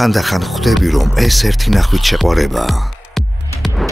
ხანდახან ხვდები რომ ეს ერთი ნახვით შეყვარებაა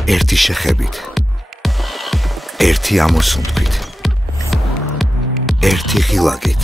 ერთი შეხებით. ერთი ამოსუნთქვით. ერთი ღილაკით.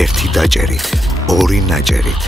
ერთი დაჭერით. ორი ნაჭერით.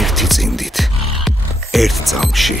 ერთი წინდით. ერთ წამში.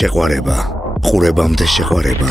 შეყვარება. ყურებამდე შეყვარება.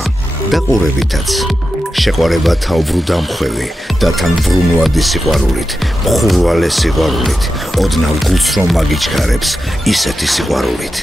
და ყურებითაც შეყვარება თავბრუ დამხვევი და თან ბრუნვადი სიყვარულით მხურვალე სიყვარულით. ოდნავ გულს რომ მაგიჩქარებს ისეთი სიყვარულით.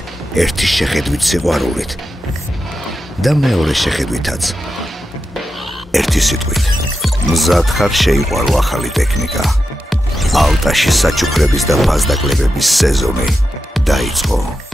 ერთი შეხედვით სიყვარულით. და მეორე შეხედვითაც. ერთი სიტყვით. მზად ხარ შეიყვარო ახალი ტექნიკა. ალტაში საჩუქრების და ფასდაკლებების სეზონი დაიწყო